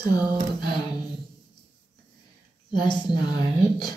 So, um, last night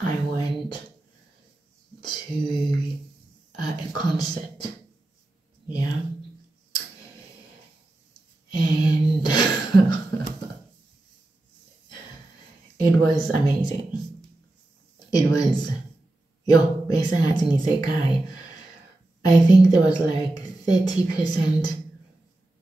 I went to uh, a concert. Yeah. And it was amazing. It was, yo, basically. I think there was like 30%,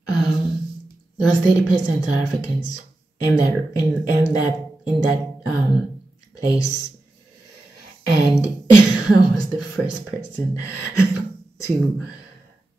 um, there was 30% Africans in that, in, in that, in that, um, place. And I was the first person to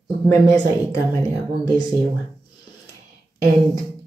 ukumemeza igama likabongeziwe and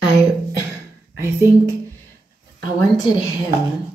I I think I wanted him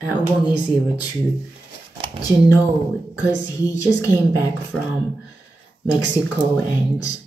uh, to to know because he just came back from Mexico and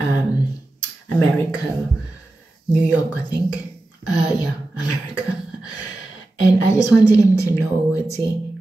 um, America, New York, I think. Uh, yeah, America. And I just wanted him to know it's a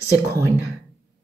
second.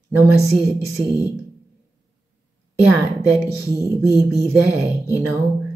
No see see yeah, that he we be there, you know.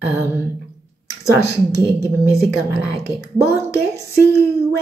Um so I should give, give him music I'm like it. Bongeziwe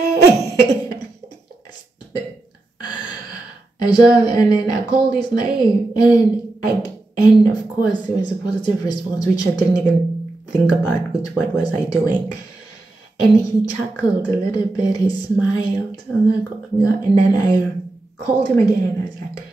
and so and then I called his name and I and of course there was a positive response which I didn't even think about which what was I doing. And he chuckled a little bit, he smiled. oh and then I called him again. I was like.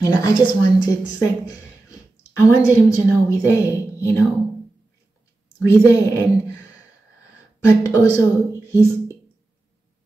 You know, I just wanted like I wanted him to know we're there, you know. We're there and but also he's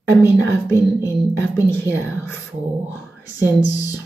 I mean I've been in I've been here for since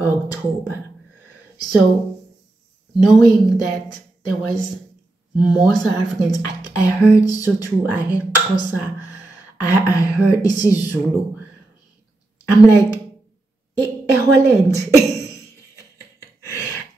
October. So knowing that there was more South Africans, I, I heard Sotho, I heard Xhosa, I, I heard isiZulu. I'm like, e, Holland.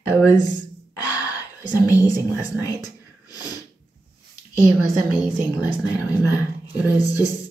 I was, ah, it was amazing last night. It was amazing last night, Emma. It was just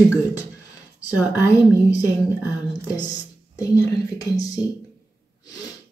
too good. So I am using um, this thing. I don't know if you can see.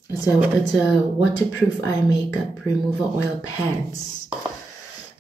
It's a it's a waterproof eye makeup remover oil pads.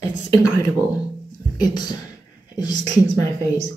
It's incredible. It's it just cleans my face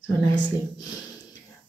so nicely.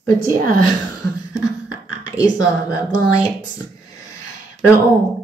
But yeah, it's all about bullets. But oh,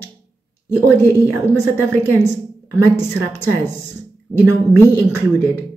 you all the South Africans, I'm a disruptors. You know, me included.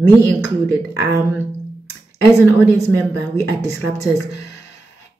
Me included. Um, as an audience member, we are disruptors.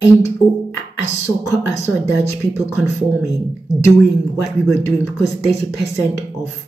And oh, I saw I saw Dutch people conforming, doing what we were doing because 30% of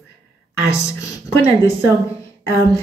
us. Kona the song, um.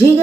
We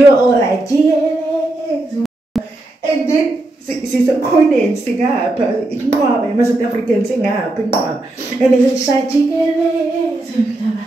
were all like Jigele. And then sisekhoneni singapha inqwaba ama-south african singapha inqwaba and sishaya jikele zimhlaba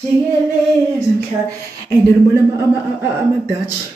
jikele zimhlaba and ubona ama-dutch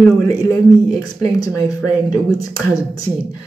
you know, let me explain to my friend which cousin.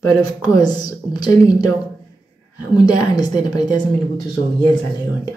But of course, you, umuntu understand but it doesn't mean ukuthi uzoyenza leyo nto.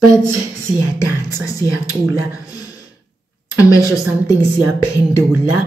But siyadansa siyacula amesho something siyaphendula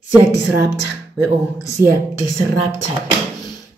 siyadisrupta. Or siyadisrupta.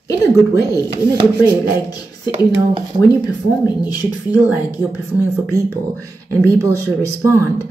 In a good way in a good way like you know when you're performing you should feel like you're performing for people and people should respond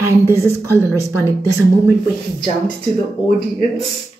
and there's this call and responding. There's a moment where he jumped to the audience.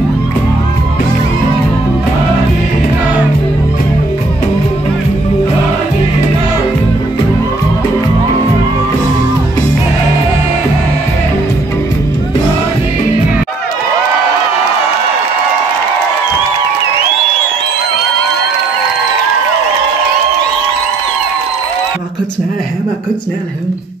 Could smell him.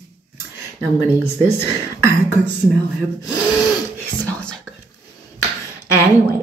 Now I'm gonna use this. I could smell him. He smells so good. Anyway,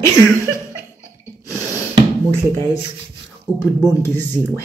muhle guys, ubudibongeziwe.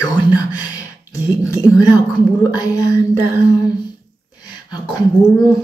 Yona, ngibona ngakhumbula ayanda. Ngakhumbula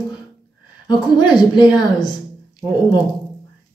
ngakhumbula nje players. Oh, oh.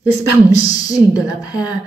esibangumshindo lapha.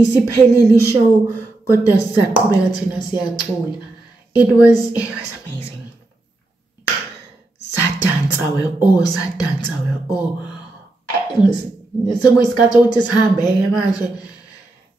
Isiphelile ishow kodwa siyaqhubeka thina siyacula. It was it was amazing. Sadansa we oh sadansa we oh. Sekuyisikhathi ukuthi sihambe manje.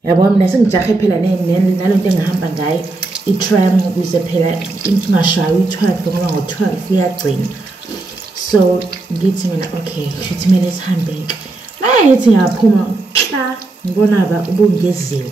Yabo mina sengijahe phela nalento engihamba ngayo i-tram ukuze phela ingashayi i-12 ngoba ngo-12 iyagcina. So ngithi mina okay shuthi kumele sihambe-ke. Maye ngithi ngiyaphuma xa ngibona ba ubungeziwe.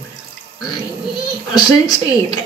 Ushintshile.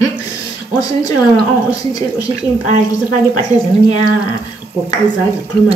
Ushintshile oh ushintshile ushintshe impahla usefake impahla ezimnyama uqiza ukhuluma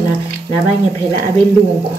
nabanye phela abelungu.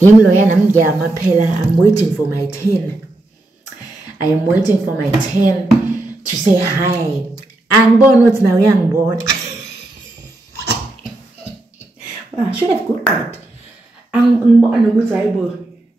Yimi loya nami ngiyama phela I'm waiting for my 10. I am waiting for my 10 to say hi. Angibona ukuthi nawe uyangibona. I should have good qed. Angibona ukuthi hayibo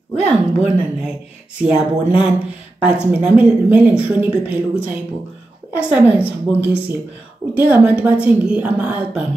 uyangibona naye siyabonana. But mina kumele ngihloniphe phela ukuthi hayibo uyasebenza bongeziwe udinga abantu bathenge ama-album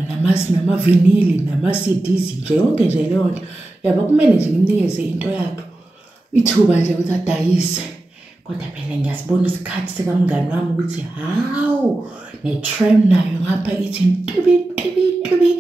namavinili nama-CDs nje yonke nje leyo nto. Yabo kumele nje ngimnikeze into yakhe. Ithuba nje ukuthi adayise. Kodwa phela ngiyasibona isikhathi sikamngani wami ukuthi hawu ne-tram nayo ngapha ithi ntubi ntubi ntubi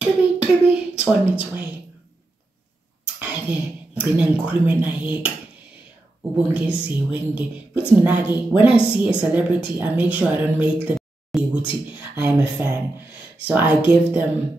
ntubi ntubi it's on way ngikhulume naye-ke ubongeziwe nge futhi mina-ke when i see a celebrity i make sure i don't make them ukuthi i am a fan. So i give them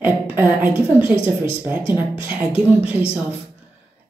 a, uh, i give them place of respect and I, I give them place of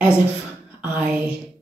as if i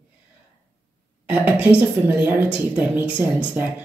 a, a place of familiarity if that makes sense that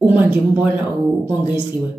uma ngimbona ubongeziwe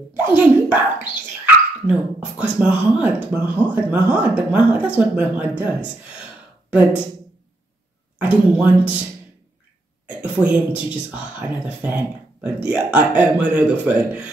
no of course my heart my heart my heart my heart that's what my heart does but I didn't want for him to just, oh, another fan. But yeah, I am another fan.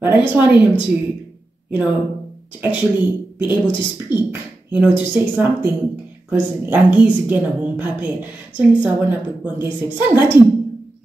But I just wanted him to, you know, to actually be able to speak, you know, to say something. Because angizi again abumphaphela. So ngisabona bubongeze. Sengathi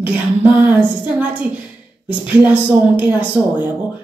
ngiyamazi, sengathi besiphila sonke kaso yabo.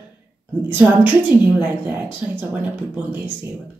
So I'm treating him like that. So it's a ngisabona bubongeziwe.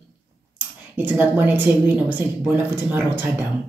Ngithi ngakubona eThekwini bese ngikubona futhi eMarotterdam.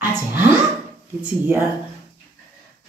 athi ha ngithi ya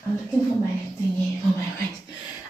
I'm looking for my thingy for my right.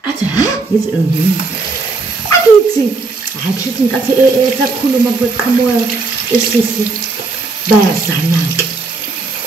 Athi ha ngithi mhm akithi achithi nkathi esakhuluma kweqhamuka usisi bayazana-ke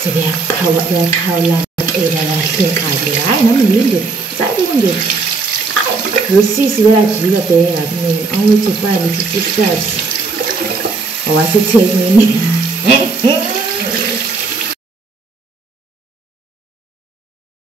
sebeyaqhawa beyaqhawula ela lahleka-ke hhayi nami ngilinde salinde losisi beyajika bheka kumina angithi ufana lesi sisters owasethekwini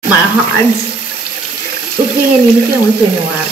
my heart. Looking and looking with anyone.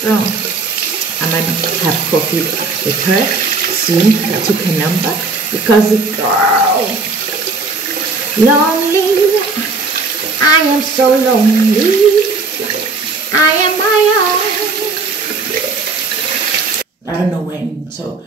So I'm gonna have coffee with her soon. I took her number because it girl lonely. I am so lonely. I am my own. I don't know when, so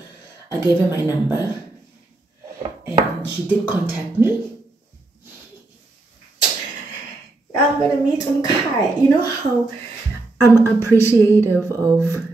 I gave her my number and she did contact me I'm gonna meet Umkai. You know how I'm appreciative of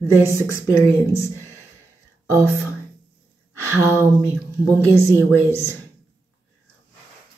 this experience of how Mbongeziwe's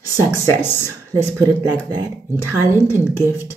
success, let's put it like that, and talent and gift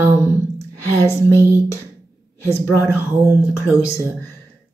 um, has made, has brought home closer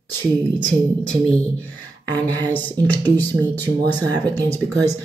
to, to, to me and has introduced me to more South Africans because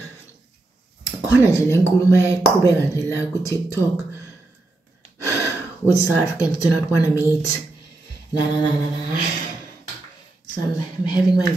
khona nje le nkulumo eyayiqhubeka nje la ku-tiktok which south africans do not want to meet. Na na na na na. So I'm, I'm having my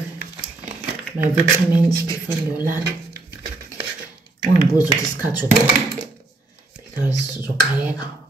my vitamins before ngiyolala ungibuza ukuthi isikhathi because uzoqayeka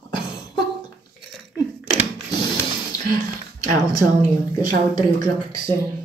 I'll tell you, kushaya u-three o'clock ekuseni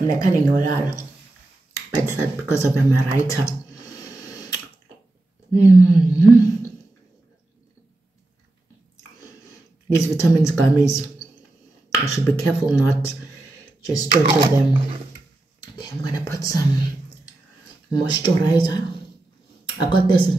mina khane ngiyolala but that's because of I'm a writer. Mm -hmm. These vitamins gummies, I should be careful not just sprinkle them. Okay, I'm gonna put some moisturizer. I got this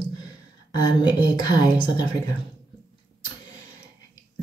um in Kai, South Africa.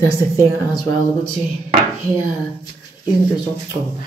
That's the thing as well, which here in the Zoktober.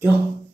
Yo,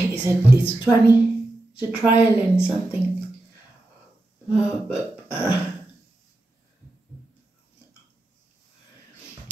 is it it's 20 it's a trial and something uh, uh,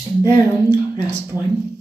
and then last one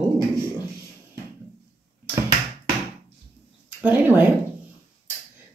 Oh. But anyway,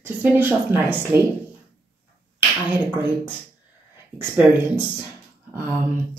to finish off nicely, I had a great experience. Um,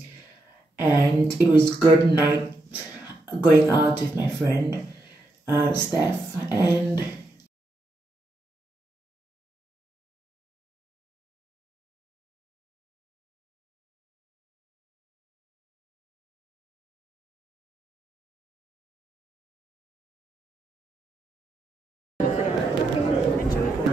and it was good night going out with my friend uh, Steph and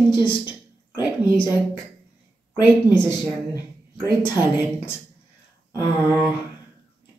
Experiencing just great music, great musician, great talent, uh,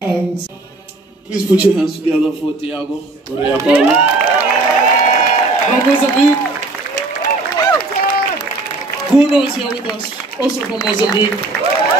and Please put your hands together for Tiago Correa Paulo. Mozambique. Bruno is here with us, also from Mozambique.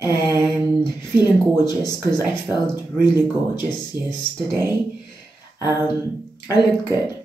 And feeling gorgeous because I felt really gorgeous yesterday. Um, I look good.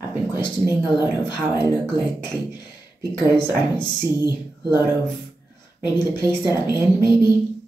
I've been questioning a lot of how I look lately because I don't see a lot of maybe the place that I'm in, maybe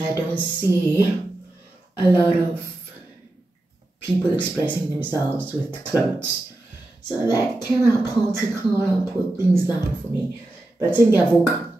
I don't see a lot of people expressing themselves with clothes. So that kind of put things down for me. But in vocal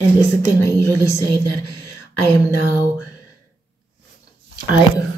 and it's the thing I usually say that I am now I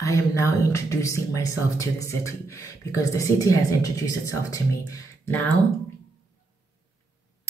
I am now introducing myself to the city because the city has introduced itself to me. Now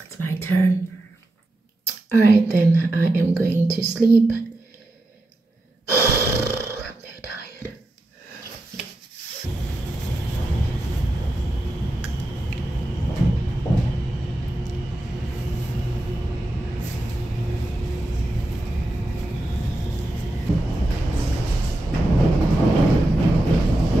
it's my turn. All right, then I am going to sleep.